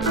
Una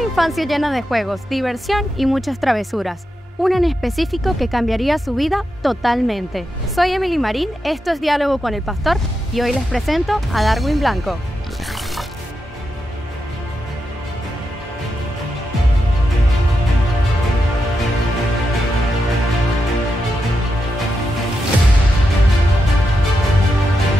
infancia llena de juegos, diversión y muchas travesuras. Una en específico que cambiaría su vida totalmente. Soy Emily Marín, esto es Diálogo con el Pastor y hoy les presento a Darwin Blanco.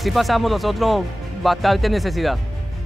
Sí pasamos nosotros bastante necesidad,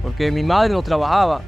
porque mi madre no trabajaba,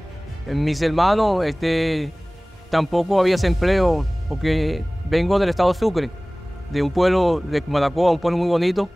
mis hermanos este, tampoco había ese empleo, porque vengo del estado Sucre, de un pueblo de Manacoa, un pueblo muy bonito,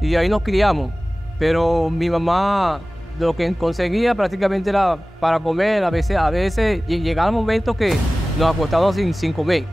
y ahí nos criamos. Pero mi mamá lo que conseguía prácticamente era para comer, a veces, a veces llegaban momentos que nos acostábamos sin, sin comer.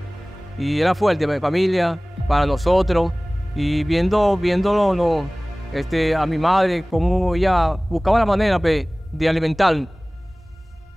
Y era fuerte para mi familia, para nosotros, y viendo, viéndolo, no, este, a mi madre, cómo ella buscaba la manera de alimentar.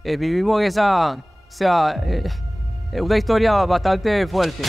Eh, vivimos en esa, o sea, eh, una historia bastante fuerte.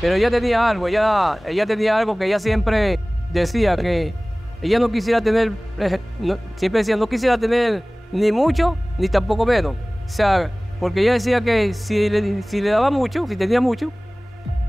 Pero ella tenía algo, ella, ella tenía algo que ella siempre decía, que ella no quisiera tener, eh, no, siempre decía, no quisiera tener ni mucho, ni tampoco menos. O sea, porque ella decía que si le, si le daba mucho, si tenía mucho,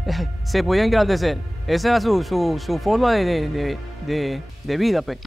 se podía engrandecer. Esa era su, su, su forma de, de, de, de, vida. Pues.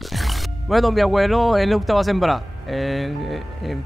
Bueno, mi abuelo, él le gustaba sembrar. En,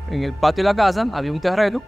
en, el patio de la casa había un terreno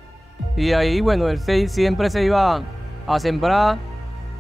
y ahí, bueno, él siempre se iba a sembrar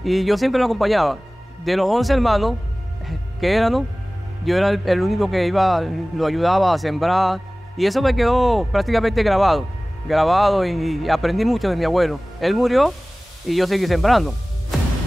y yo siempre lo acompañaba. De los 11 hermanos que éramos, yo era el, el único que iba, lo ayudaba a sembrar y eso me quedó prácticamente grabado, grabado y aprendí mucho de mi abuelo. Él murió y yo seguí sembrando.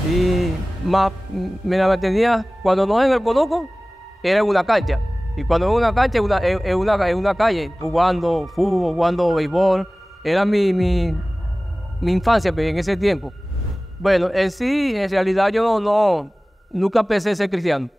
Y más, me la mantenía, cuando no en el Conoco, era en una cancha. Y cuando en una cancha, en una, en una, en una calle, jugando fútbol, jugando béisbol. Era mi, mi, mi infancia pues, en ese tiempo. Bueno, en sí, en realidad yo no, no, nunca pensé ser cristiano.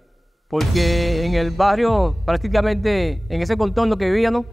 Porque en el barrio, prácticamente en ese contorno que vivíamos,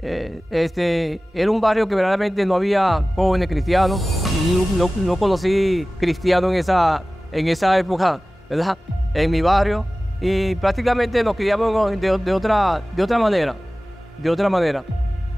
eh, este, era un barrio que verdaderamente no había jóvenes cristianos. No, no, no, conocí cristianos en esa, en esa época, ¿verdad? En mi barrio. Y prácticamente nos criamos de, de, otra, de otra manera. De otra manera.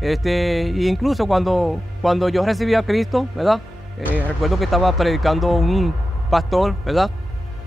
Este, incluso cuando, cuando yo recibí a Cristo, ¿verdad? Eh, recuerdo que estaba predicando un pastor, ¿verdad?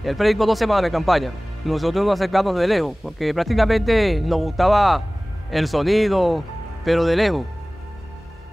Él predicó dos semanas de campaña. Nosotros nos acercamos de lejos, porque prácticamente nos gustaba el sonido, pero de lejos.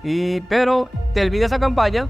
Y, pero termina esa campaña,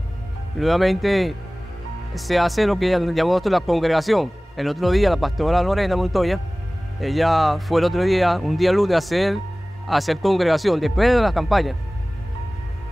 nuevamente se hace lo que llamamos la congregación. El otro día la pastora Lorena Montoya, ella fue el otro día, un día lunes, a hacer, a hacer congregación, después de la campaña.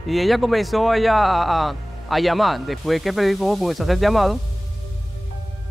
Y ella comenzó allá a, a, llamar, después que predicó, comenzó a hacer llamados.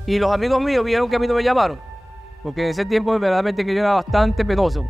Y los amigos míos vieron que a mí no me llamaron, porque en ese tiempo verdaderamente que yo era bastante penoso.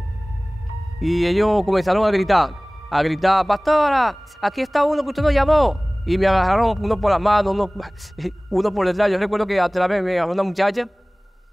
Y ellos comenzaron a gritar, a gritar, pastora, aquí está uno que usted nos llamó. Y me agarraron uno por las manos, uno, uno por detrás. Yo recuerdo que atrás me agarró una muchacha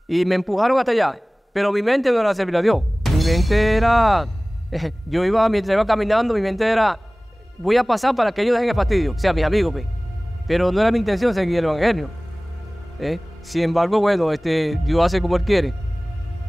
y me empujaron hasta allá. Pero mi mente no era servir a Dios. Mi mente era, yo iba, mientras iba caminando, mi mente era, voy a pasar para que ellos dejen el fastidio, o sea, mis amigos. Pues. Pero no era mi intención seguir el Evangelio. ¿eh? Sin embargo, bueno, este, Dios hace como Él quiere.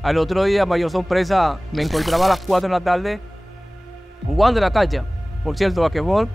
Al otro día, mayor sorpresa, me encontraba a las 4 de la tarde jugando en la cancha, por cierto, basquetbol.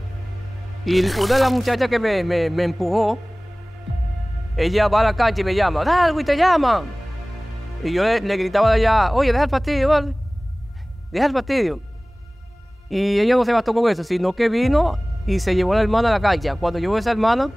Y una de las muchachas que me, me, empujó, ella va a la cancha y me llama, Darwin, te llaman. Y yo le, gritaba de allá, oye, deja el fastidio, ¿vale? Deja el fastidio. Y ella no se bastó con eso, sino que vino y se llevó a la hermana a la cancha. Cuando vi a esa hermana,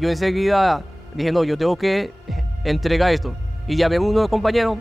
yo enseguida dije, no, yo tengo que entregar esto. Y llamé a uno de los compañeros,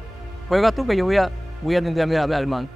juega tú que yo voy a, voy a atender a mi, a mi hermana.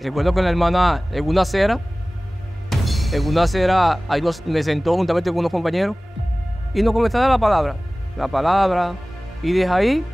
Recuerdo que la hermana en una acera, en una acera, ahí me sentó juntamente con unos compañeros y nos comenzó la palabra, la palabra, y desde ahí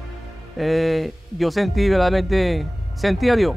eh, yo sentí verdaderamente, sentí a Dios,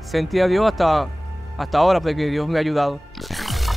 sentí a Dios hasta, hasta ahora, porque Dios me ha ayudado.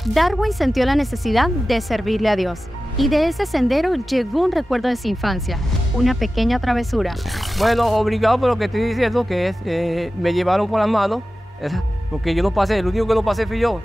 Darwin sintió la necesidad de servirle a Dios. Y de ese sendero llegó un recuerdo de su infancia, una pequeña travesura. Bueno, obligado por lo que estoy diciendo, que es, eh, me llevaron por las manos, porque yo no pasé, el único que no pasé fui yo.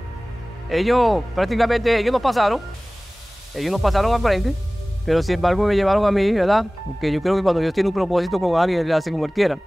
Ellos prácticamente, ellos no pasaron, ellos no pasaron al frente, pero sin embargo me llevaron a mí, ¿verdad? Porque yo creo que cuando Dios tiene un propósito con alguien, le hace como Él quiera.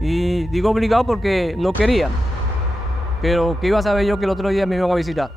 Y digo obligado porque no quería, pero ¿qué iba a saber yo que el otro día me iban a visitar?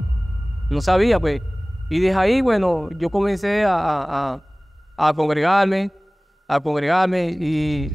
No sabía, pues. Y desde ahí, bueno, yo comencé a, congregarme, a congregarme y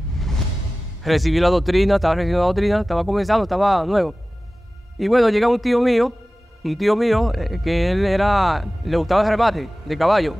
recibí la doctrina, estaba recibiendo la doctrina, estaba comenzando, estaba nuevo. Y bueno, llega un tío mío, un tío mío, eh, que él era, le gustaba el remate de caballo.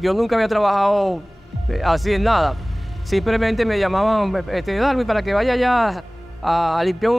Yo nunca había trabajado eh, así en nada. Simplemente me llamaban, este, Darwin, para que vaya allá a, limpiar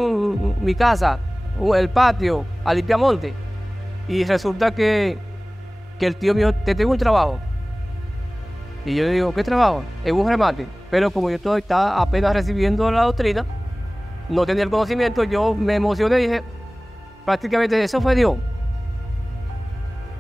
mi casa, el patio, a limpiar monte. Y resulta que, el tío mío, te tengo un trabajo. Y yo le digo, ¿qué trabajo? Es un remate. Pero como yo todavía estaba apenas recibiendo la doctrina, no tenía el conocimiento, yo me emocioné y dije, prácticamente eso fue Dios.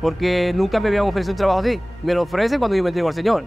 Porque nunca me habían ofrecido un trabajo así. Me lo ofrece cuando yo me entrego al Señor.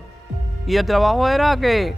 Y el trabajo era que,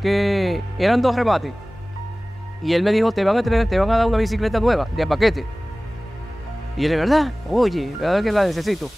que eran dos remates. Y él me dijo, te van a, te van a dar una bicicleta nueva, de paquete. Y él, ¿verdad? Oye, ¿verdad que la necesito?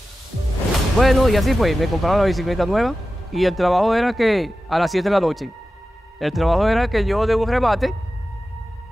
Bueno, y así fue, me compraron la bicicleta nueva y el trabajo era que a las 7 de la noche, el trabajo era que yo de un remate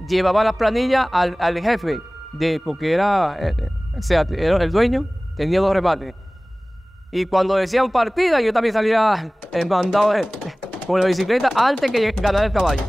llevaba la planilla al, jefe, de, porque era, eh, o sea, el dueño, tenía dos remates. Y cuando decían partida, yo también salía mandado eh, con la bicicleta antes que ganar el caballo.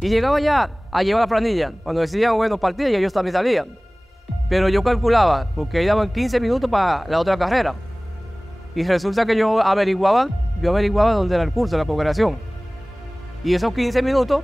Y llegaba ya a llevar la planilla. Cuando decían, bueno, partida, yo también salía. Pero yo calculaba, porque ahí daban 15 minutos para la otra carrera. Y resulta que yo averiguaba, yo averiguaba dónde era el curso, la congregación. Y esos 15 minutos,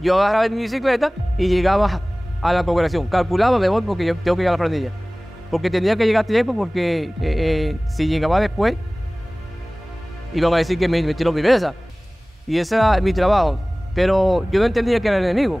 yo agarraba mi bicicleta y llegaba a la congregación. Calculaba mejor porque yo tengo que ir a la planilla. Porque tenía que llegar a tiempo porque eh, eh, si llegaba después, iban a decir que me metieron mi mesa. Y ese era mi trabajo. Pero yo no entendía que era el enemigo.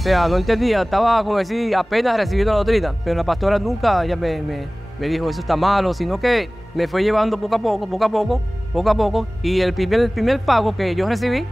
O sea, no entendía, estaba como decir, apenas recibiendo la doctrina, pero la pastora nunca ya me, me, dijo eso está malo, sino que me fue llevando poco a poco, poco a poco, poco a poco, y el primer, primer pago que yo recibí,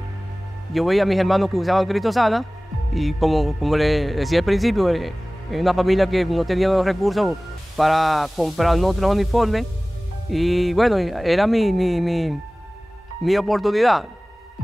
yo veía a mis hermanos que usaban Cristo Sana, y como, como le decía al principio, eh, en una familia que no tenía los recursos para comprar otros uniformes, y bueno, era mi, mi, mi, mi oportunidad.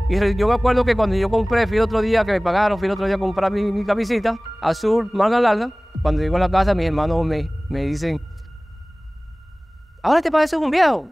Y yo me acuerdo que cuando yo compré, fui el otro día que me pagaron, fui el otro día a comprar mi, camisita azul, manga larga. Cuando llego a la casa, mis hermanos me, me dicen, ahora te pareces un viejo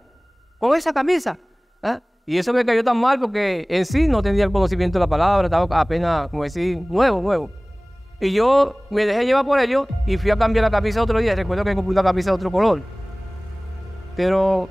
con esa camisa. ¿ah? Y eso me cayó tan mal porque en sí no tenía el conocimiento de la palabra, estaba apenas, como decir, nuevo, nuevo. Y yo me dejé llevar por ello y fui a cambiar la camisa otro día. Recuerdo que compré una camisa de otro color. Pero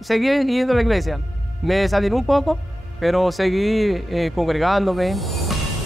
seguí yendo a la iglesia. Me desanimé un poco pero seguí eh, congregándome.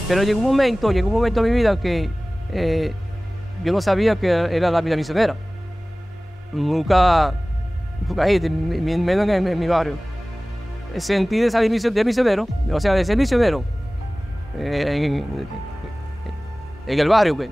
Pero llegó un momento, llegó un momento en mi vida que eh, yo no sabía que era la vida misionera. Nunca, nunca menos en, mi barrio. Sentí de salir de misionero, o sea, de ser misionero eh, en, el barrio. Pues.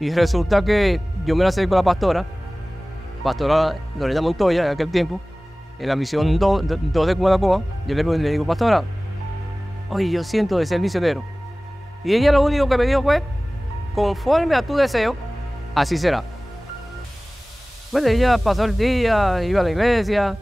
Y resulta que yo me la acerco a la pastora, pastora Lorena Montoya en aquel tiempo, en la misión 2 de Cumacoa, yo le, digo, pastora, oye, yo siento de ser misionero. Y ella lo único que me dijo fue, conforme a tu deseo, así será. Pues ella pasó el día, iba a la iglesia,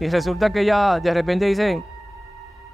y resulta que ella de repente dice,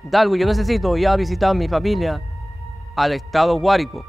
Dalgo, yo necesito ir a visitar a mi familia al estado Guárico,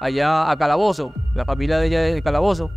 allá a Calabozo, la familia de ella es de Calabozo,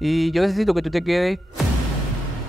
y yo necesito que tú te quedes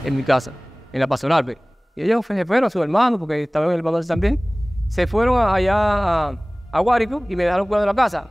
en mi casa en la pastoral. Pues. Y ellos se fueron a su hermano, porque estaban en el hermano también. Se fueron allá a, a Guárico y me dejaron cuidando la casa.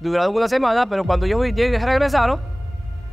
Duraron una semana, pero cuando yo llegué, regresaron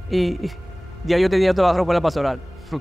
y, ya yo tenía toda la ropa en la pastoral.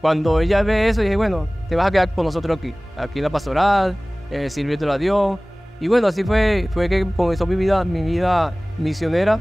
Cuando ella ve eso, dije, bueno, te vas a quedar con nosotros aquí, aquí en la pastoral, eh, sirviéndole a Dios. Y bueno, así fue, fue que comenzó mi vida, mi vida misionera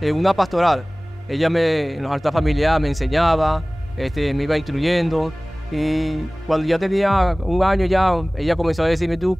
en una pastoral ella me, en los altas familiares me enseñaba, este, me iba instruyendo. Y cuando ya tenía un año ya, ella comenzó a decirme, tú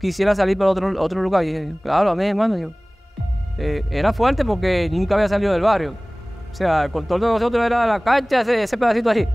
quisieras salir para otro, otro lugar. Y dije, claro, a mí, hermano. Yo, eh, era fuerte porque nunca había salido del barrio. O sea, el control de nosotros era la cancha, ese, pedacito ahí.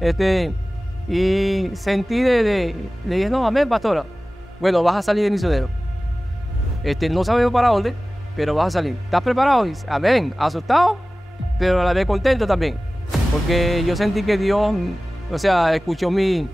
Este, y sentí de, le dije, no, amén, pastora. Bueno, vas a salir de misionero. Este, no sabemos para dónde, pero vas a salir. ¿Estás preparado? amén, asustado, pero a la vez contento también. Porque yo sentí que Dios, o sea, escuchó mi,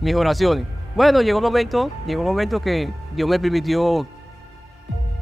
mis oraciones. Bueno, llegó un momento, llegó un momento que Dios me permitió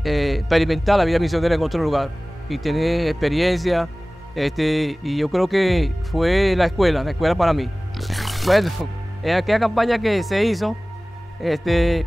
eh, experimentar la vida misionera en otro lugar y tener experiencia. Este, y yo creo que fue la escuela, la escuela para mí. Bueno, en aquella campaña que se hizo, este,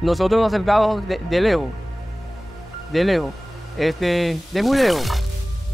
nosotros nos acercamos de, de lejos, de lejos, este, de muy lejos.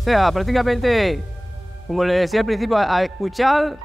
O sea, prácticamente, como le decía al principio, a, escuchar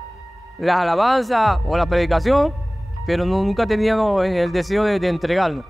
la alabanza o la predicación, pero nunca teníamos el deseo de, entregarnos.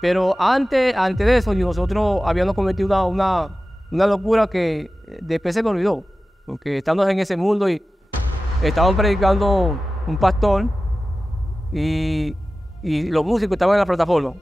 Pero antes, antes de eso, nosotros habíamos cometido una, una, locura que después se me olvidó, porque estamos en ese mundo y estaban predicando un pastor y, y los músicos estaban en la plataforma.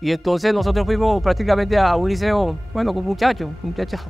Y entonces nosotros fuimos prácticamente a un liceo, bueno, con muchachos, muchachos.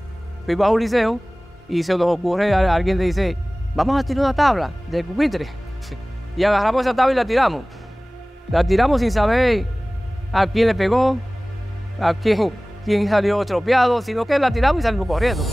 Fuimos a un liceo y se nos ocurre, a alguien le dice, vamos a tirar una tabla de pupitre. Y agarramos esa tabla y la tiramos. La tiramos sin saber a quién le pegó, a quién, quién salió estropeado, sino que la tiramos y salimos corriendo.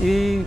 Y,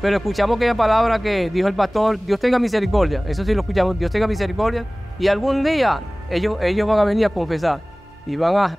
pero escuchamos aquella palabra que dijo el pastor, Dios tenga misericordia. Eso sí lo escuchamos, Dios tenga misericordia. Y algún día ellos, ellos van a venir a confesar y van a,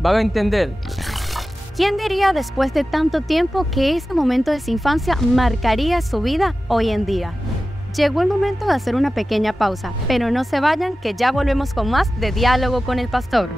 van a entender. ¿Quién diría después de tanto tiempo que ese momento de su infancia marcaría su vida hoy en día? Llegó el momento de hacer una pequeña pausa, pero no se vayan que ya volvemos con más de diálogo con el pastor.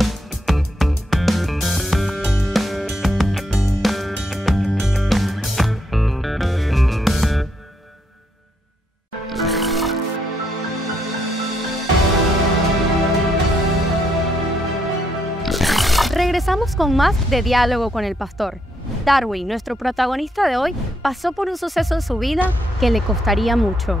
Con más de diálogo con el pastor. Darwin, nuestro protagonista de hoy, pasó por un suceso en su vida que le costaría mucho.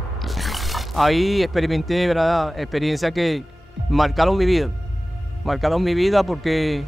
Ahí experimenté, ¿verdad? Experiencias que marcaron mi vida. Marcaron mi vida porque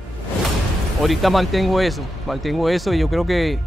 ahorita mantengo eso, mantengo eso y yo creo que,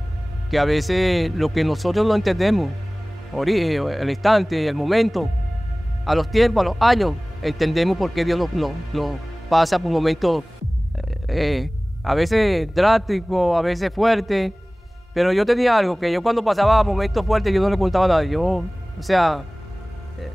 que a veces lo que nosotros no entendemos, el instante, el momento, a los tiempos, a los años, entendemos por qué Dios nos, nos pasa por momentos eh, a veces drástico, a veces fuerte. Pero yo tenía algo que yo cuando pasaba momentos fuertes yo no le contaba nada. Yo, o sea, eh,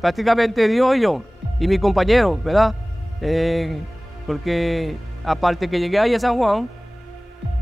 prácticamente Dios y yo y mi compañero, ¿verdad? Eh, porque aparte que llegué ahí a San Juan,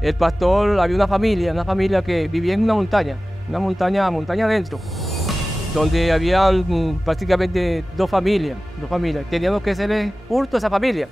el pastor, había una familia, una familia que vivía en una montaña, una montaña, montaña adentro, donde había mm, prácticamente dos familias, dos familias. Teníamos que ser culto a esa familia.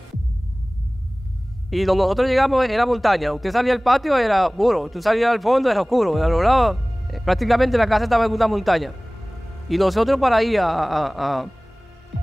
Y donde nosotros llegamos era montaña. Usted salía al patio, era oscuro. Tú salías al fondo, era oscuro. A los lados, eh, prácticamente la casa estaba en una montaña. Y nosotros para ir a,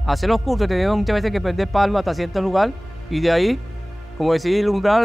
hacer los cursos teníamos muchas veces que perder palma hasta cierto lugar. Y de ahí, como decir, ilumbrar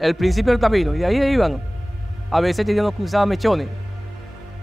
el, principio del camino. Y de ahí iban. A veces teníamos que usar mechones.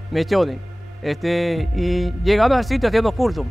Mechones. Este, y llegamos al sitio haciendo cursos.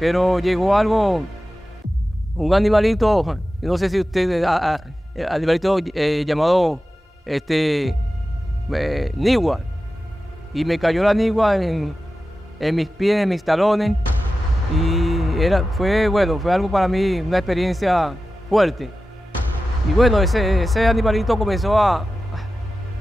Pero llegó algo, un animalito no sé si usted, animalito eh, llamado este, eh, nigua, y me cayó la nigua en, mis pies, en mis talones, y era, fue, bueno, fue algo para mí, una experiencia fuerte. Y bueno, ese, ese animalito comenzó a,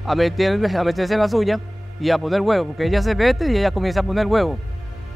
a, meter, a meterse en la suya y a poner huevo, porque ella se mete y ella comienza a poner huevo.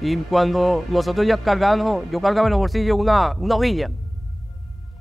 Y cuando nosotros ya cargamos, yo cargaba en los bolsillos una, una hojilla,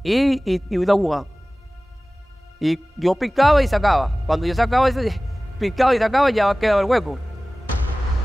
y, y, una aguja. Y yo picaba y sacaba. Cuando yo sacaba, picaba y sacaba, ya quedaba el hueco.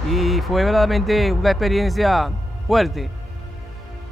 Y fue verdaderamente una experiencia fuerte.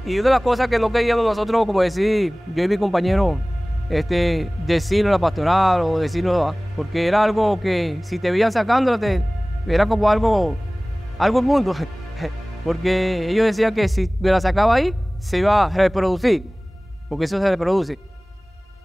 Y una de las cosas que no queríamos nosotros, como decir, yo y mi compañero, este, decirlo a la pastoral o decirlo, porque era algo que si te veían sacándolo, era como algo, algo inmundo, porque ellos decían que si me la sacaba ahí, se iba a reproducir, porque eso se reproduce.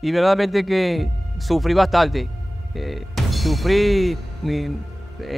Y verdaderamente que sufrí bastante, eh, sufrí en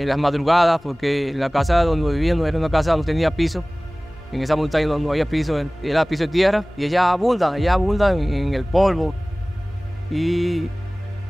las madrugadas, porque la casa donde vivía no era una casa donde tenía piso, en esa montaña no había piso, era piso de tierra, y ella abunda, ella abunda en el polvo, y,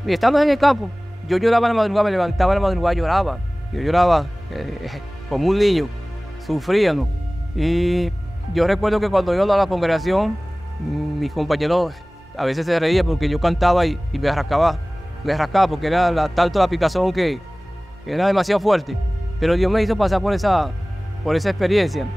estando en el campo, yo lloraba en la madrugada, me levantaba en la madrugada, lloraba. Yo lloraba eh, como un niño, sufría, ¿no? Y yo recuerdo que cuando iba a la congregación, mis compañeros a veces se reían porque yo cantaba y, me arrancaba, me arrancaba porque era la, tanto la picazón que, era demasiado fuerte. Pero Dios me hizo pasar por esa, por esa experiencia.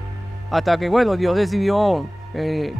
Hasta que, bueno, Dios decidió, eh,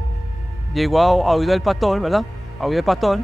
llegó a, a oír del pastor, ¿verdad? A oír del pastor.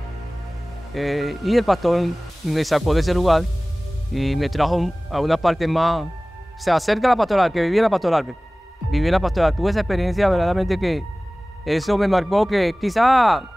Eh, y el pastor me sacó de ese lugar y me trajo a una parte más, o sea, cerca de la pastoral, que vivía la pastoral. Viví la pastoral. Tuve esa experiencia verdaderamente que eso me marcó que quizá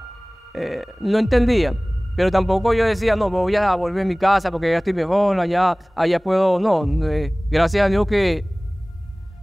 eh, no entendía, pero tampoco yo decía, no, voy a volver a mi casa porque ya estoy mejor, allá, allá puedo, no. Eh, gracias a Dios que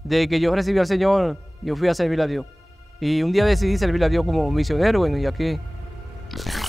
de que yo recibí al Señor, yo fui a servir a Dios. Y un día decidí servir a Dios como misionero, bueno, y aquí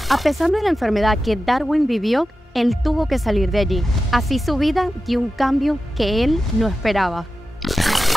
a pesar de la enfermedad que Darwin vivió, él tuvo que salir de allí. Así su vida dio un cambio que él no esperaba.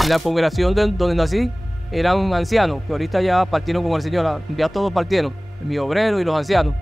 La congregación donde nací era un anciano, que ahorita ya partieron con el Señor, ya todos partieron, mi obrero y los ancianos.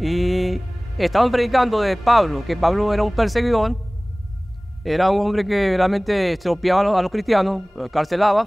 Y estaban predicando de Pablo, que Pablo era un perseguidor, era un hombre que realmente estropeaba a los, cristianos, carcelaba.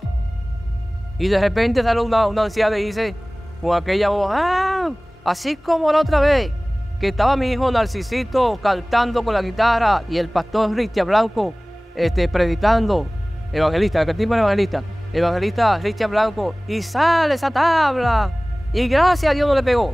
Y de repente sale una, una anciana y dice, con aquella voz, ¡ah! Así como la otra vez que estaba mi hijo Narcisito cantando con la guitarra y el pastor Richard Blanco este, predicando, evangelista, el tipo evangelista, evangelista Richard Blanco, y sale esa tabla, y gracias a Dios no le pegó.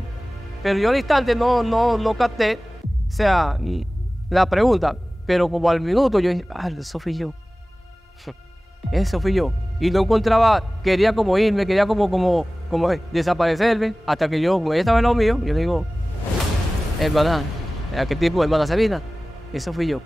Pero yo al instante no, no, no capté, o sea, la pregunta, pero como al minuto yo dije, ah, eso fui yo. Eso fui yo. Y no encontraba, quería como irme, quería como, como, como desaparecerme, hasta que yo, como ella estaba en lo mío, yo le digo, hermana, ¿a qué tipo? Hermana Sabina, eso fui yo.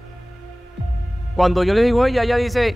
Cuando yo le digo a ella, ella dice,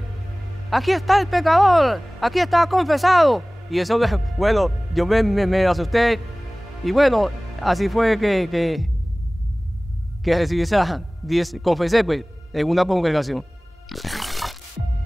aquí está el pecador, aquí está confesado. Y eso, bueno, yo me, me, asusté. Y bueno, así fue que, que, que recibí esa, confesé pues, en una congregación.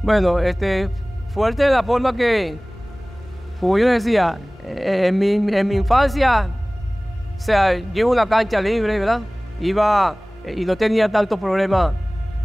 Bueno, este, fuerte de la forma que, como yo decía, eh, en mi, en mi infancia, o sea, yo una cancha libre, ¿verdad? Iba y no tenía tantos problemas,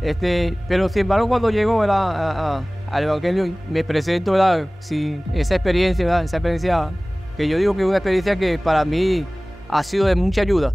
este, pero sin embargo cuando llego ¿verdad? Al Evangelio me presento, ¿verdad? Si esa experiencia, ¿verdad? Esa experiencia que yo digo que es una experiencia que para mí ha sido de mucha ayuda,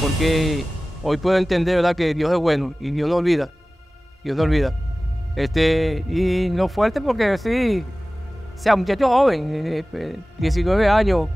porque hoy puedo entender, ¿verdad? Que Dios es bueno y Dios no olvida, Dios no olvida. Este, y no fuerte porque sí, sea muchacho joven, 19 eh, eh, años,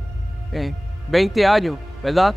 20 eh, años, ¿verdad?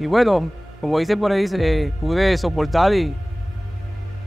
Y bueno, como dice por ahí, pude soportar y,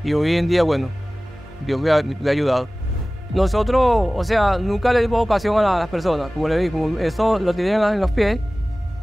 y hoy en día, bueno, Dios me ha, ayudado. Nosotros, o sea, nunca le dimos ocasión a las personas, como le digo, eso lo tenían en los pies.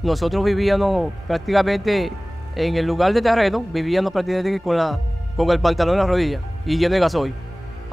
Nosotros vivíamos prácticamente en el lugar de terreno, vivíamos prácticamente con la con el pantalón en la rodilla y lleno de gasoil.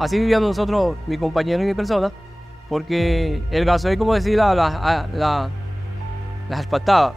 Así vivíamos nosotros, mi compañero y mi persona, porque el gasoil, como decía, las la, la,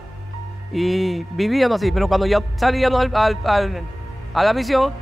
Y vivíamos así, pero cuando ya salíamos a la misión,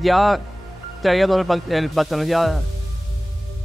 ya traíamos el, pantalón ya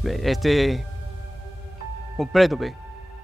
este, completo.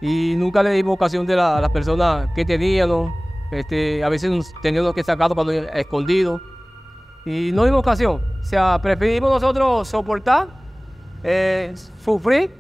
Y nunca le dimos ocasión de las personas que teníamos. Este, a veces teníamos que sacarlo cuando escondido y no dimos ocasión. O sea, preferimos nosotros soportar, eh, sufrir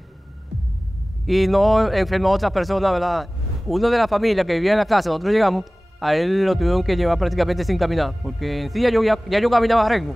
y no enfermar a otras personas, ¿verdad? Uno de la familia que vivía en la casa, nosotros llegamos, a él lo tuvieron que llevar prácticamente sin caminar, porque en sí ya yo, ya, yo caminaba recto,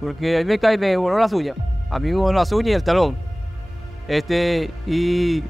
porque a mí me cae, me voló la suya, a mí me voló la suya y el talón. Este, y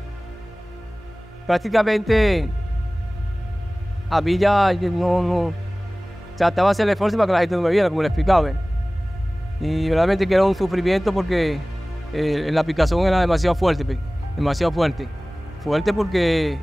prácticamente a mí ya no, no trataba de hacer el esfuerzo para que la gente no me viera, como le explicaba. Y realmente que era un sufrimiento porque eh, la picazón era demasiado fuerte, demasiado fuerte. Fuerte porque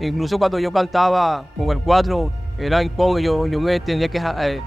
incluso cuando yo cantaba con el cuatro, era incómodo, yo, yo me tenía que eh,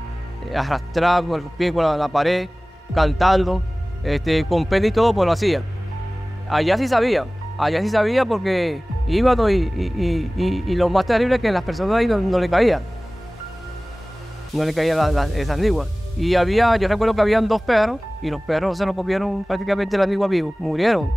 arrastrar con el pie con la, pared, cantando, este, con pena y todo, pues lo hacía. Allá sí sabía, allá sí sabía porque iba y, y, lo más terrible es que las personas ahí no, le caían. No le caían esas niguas. Y había, yo recuerdo que habían dos perros y los perros se los comieron prácticamente las niguas vivos. Murieron.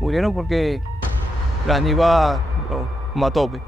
Murieron porque las niguas mató. Pues.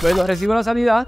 Bueno, recibo la sanidad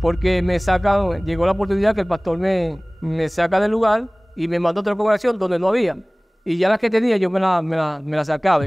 porque me sacan, llegó la oportunidad que el pastor me, me saca del lugar y me mandó a otra congregación donde no había. Y ya las que tenía yo me las me la, me la sacaba.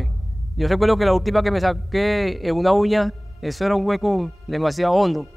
Yo recuerdo que la última que me saqué en una uña, eso era un hueco demasiado hondo.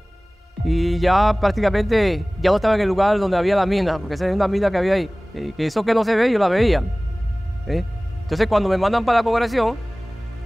Y ya prácticamente ya no estaba en el lugar donde había la mina, porque esa es una mina que había ahí. que eso que no se ve, yo la veía. ¿eh? Entonces cuando me mandan para la congregación,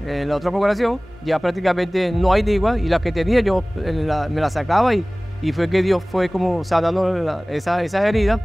en la otra congregación, ya prácticamente no hay nigua y la que tenía yo eh, me la sacaba y, y, fue que Dios fue como sanando esas esa heridas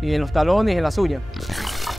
y en los talones y en las uñas.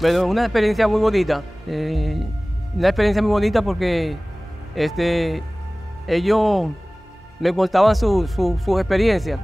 Pero una experiencia muy bonita. Eh, una experiencia muy bonita porque este, ellos me contaban sus su, experiencias.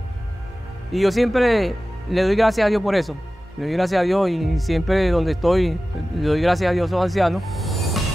Y yo siempre le doy gracias a Dios por eso. Le doy gracias a Dios y siempre donde estoy le doy gracias a Dios a los ancianos.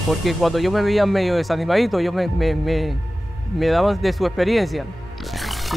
Porque cuando yo me veía medio desanimadito, ellos me, me, daban de su experiencia.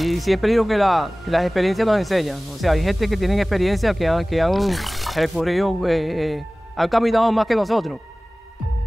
Y siempre digo que las experiencias nos enseñan. O sea, hay gente que tiene experiencia que, han, que han recurrido, eh, eh, han caminado más que nosotros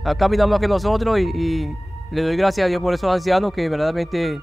ha caminado más que nosotros y, le doy gracias a Dios por esos ancianos que verdaderamente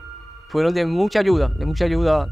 fueron de mucha ayuda, de mucha ayuda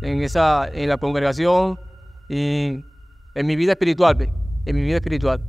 en, esa, en la congregación y en mi vida espiritual, en mi vida espiritual.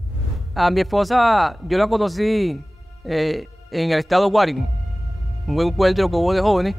A mi esposa yo la conocí eh, en el estado Guarín, un buen encuentro que hubo de jóvenes,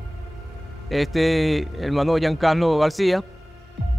este hermano Giancarlo García,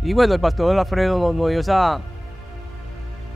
y bueno, el pastor Alfredo nos, dio esa,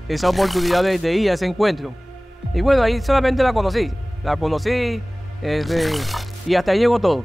esa oportunidad de ir a ese encuentro. Y bueno, ahí solamente la conocí. La conocí este, y hasta ahí llegó todo.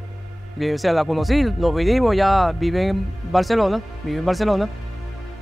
O sea, la conocí, nos vinimos, ya vive en Barcelona, vive en Barcelona.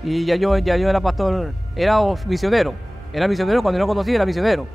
Y ya yo, ya yo era pastor, era misionero. Era misionero, cuando yo lo conocí era misionero.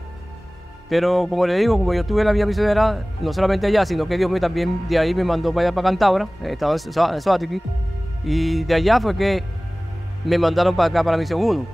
Pero como le digo, como yo tuve la vida misionera, no solamente allá, sino que Dios me también de ahí me mandó para allá para Cantabra, estaba en Suátiqui. Y de allá fue que me mandaron para acá, para la Misión 1.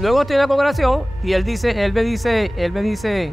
Luego estoy en la congregación y él dice, él me dice, él me dice,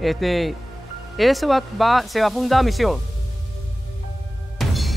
este, eso va, se va a fundar misión.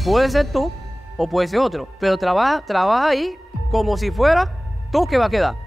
Puede ser tú o puede ser otro, pero trabaja, trabaja ahí como si fuera tú que va a quedar.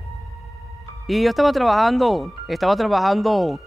Y yo estaba trabajando, estaba trabajando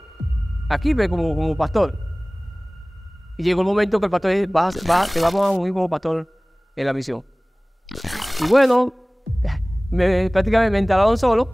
aquí como, como pastor. Y llegó el momento que el pastor dice, te vamos a unir como pastor en la misión. Y bueno, me, prácticamente me instalaron solo,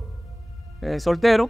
eh, soltero.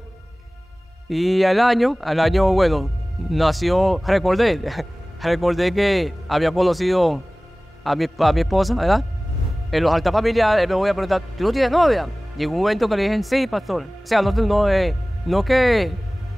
Y al año, al año, bueno, nació, recordé, recordé que había conocido a mi, a mi esposa, ¿verdad? En los altas familiares, me voy a preguntar, ¿tú no tienes novia? Llegó un momento que le dije, sí, pastor. O sea, no, no, eh, no que,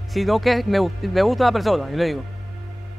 sino que me, me gusta la persona, yo le digo.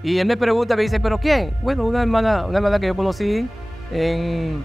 Y él me pregunta, me dice, ¿pero quién? Bueno, una hermana, una hermana que yo conocí en,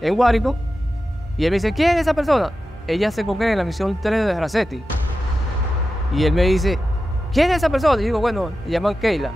en y él me dice, ¿quién es esa persona? Ella se congrega en la misión 3 de Racetti. Y él me dice, ¿quién es esa persona? Y digo, bueno, se llaman Keila.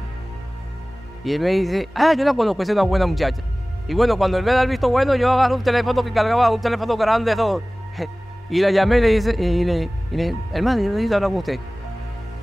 Y él me dice, ah, yo la conozco, es una buena muchacha. Y bueno, cuando él me da el visto bueno, yo agarro un teléfono que cargaba, un teléfono grande, todo. Y la llamé y le dice, y le, y le hermano, yo necesito hablar con usted.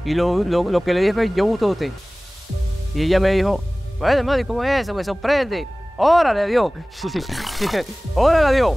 Y lo, lo, que le dije fue, yo gusto de usted. Y ella me dijo, bueno, hermano, ¿y cómo es eso? Me sorprende. Órale a Dios. Órale a Dios.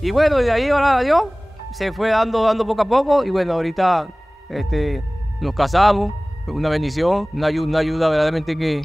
Y bueno, de ahí ahora Dios se fue dando, dando poco a poco. Y bueno, ahorita este, nos casamos, una bendición, una una ayuda verdaderamente que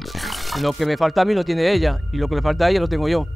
lo que me falta a mí lo tiene ella y lo que le falta a ella lo tengo yo.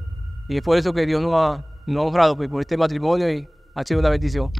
Y es por eso que Dios nos ha, nos ha honrado pues, por este matrimonio y ha sido una bendición.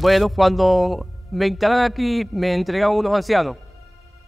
Bueno, cuando me instalan aquí, me entregan unos ancianos.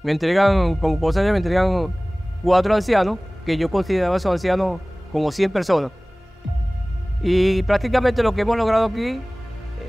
Me entregan, como cosa me entregan cuatro ancianos, que yo consideraba esos ancianos como 100 personas. Y prácticamente lo que hemos logrado aquí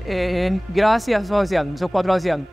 eh, es gracias a esos ancianos, esos cuatro ancianos,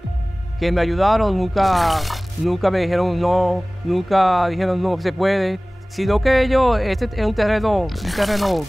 que me ayudaron, nunca, nunca me dijeron no, nunca dijeron no se puede, sino que ellos, este es un terreno, un terreno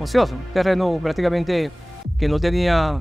ocioso, un terreno prácticamente que no tenía,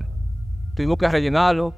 tuvimos que rellenarlo.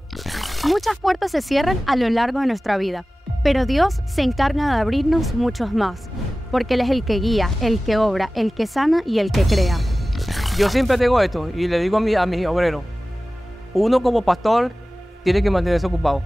Muchas puertas se cierran a lo largo de nuestra vida, Pero Dios se encarga de abrirnos muchos más, porque Él es el que guía, el que obra, el que sana y el que crea. Yo siempre tengo esto y le digo a, mi, a mis obreros, uno como pastor tiene que mantenerse ocupado.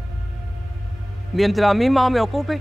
Mientras a mí más me ocupe,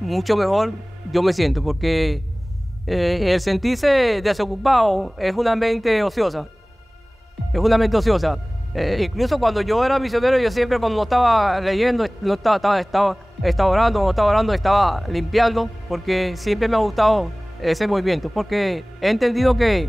mucho mejor yo me siento, porque eh, el sentirse desocupado es una mente ociosa. Es una mente ociosa. Eh, incluso cuando yo era misionero, yo siempre cuando no estaba leyendo, no estaba, estaba, estaba, orando, no estaba orando, estaba limpiando, porque siempre me ha gustado ese movimiento, porque he entendido que,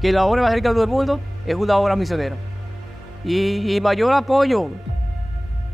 que la obra evangélica del mundo es una obra misionera. Y, mayor apoyo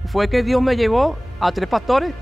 fue que Dios me llevó a tres pastores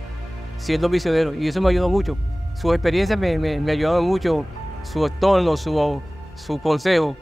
siendo misionero, y eso me ayudó mucho. Sus experiencias me, ayudaron mucho, su entorno, su, consejo.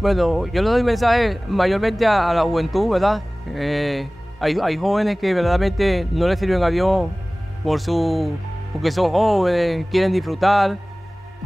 Bueno, yo le doy mensaje mayormente a, la juventud, ¿verdad? Eh, hay, jóvenes que verdaderamente no le sirven a Dios por su, porque son jóvenes, quieren disfrutar.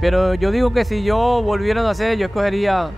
Pero yo digo que si yo volviera a nacer, yo escogería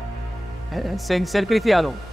eh, ser cristiano.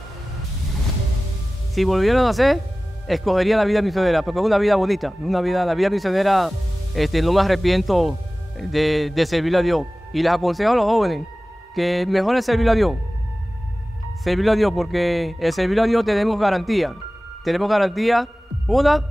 Si volviera a nacer, escogería la vida misionera, porque es una vida bonita, una vida, la vida misionera, este, no me arrepiento de, de servirle a Dios. Y les aconsejo a los jóvenes que mejor es servirle a Dios servirle a Dios, porque el servirle a Dios tenemos garantía. Tenemos garantía, una,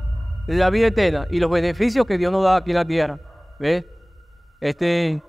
la vida eterna y los beneficios que Dios nos da aquí en la tierra. ¿Ves? Este,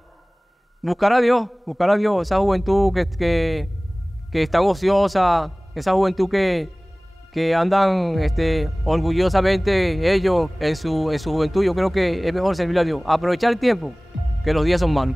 buscar a Dios, buscar a Dios, esa juventud que, que, que es tan ociosa, esa juventud que, que andan este, orgullosamente ellos en su, en su juventud, yo creo que es mejor servirle a Dios. Aprovechar el tiempo, que los días son malos.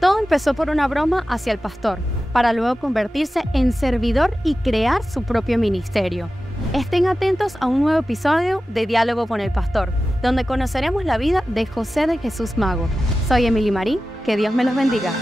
Todo empezó por una broma hacia el pastor, para luego convertirse en servidor y crear su propio ministerio. Estén atentos a un nuevo episodio de Diálogo con el Pastor, donde conoceremos la vida de José de Jesús Mago. Soy Emily Marín, que Dios me los bendiga.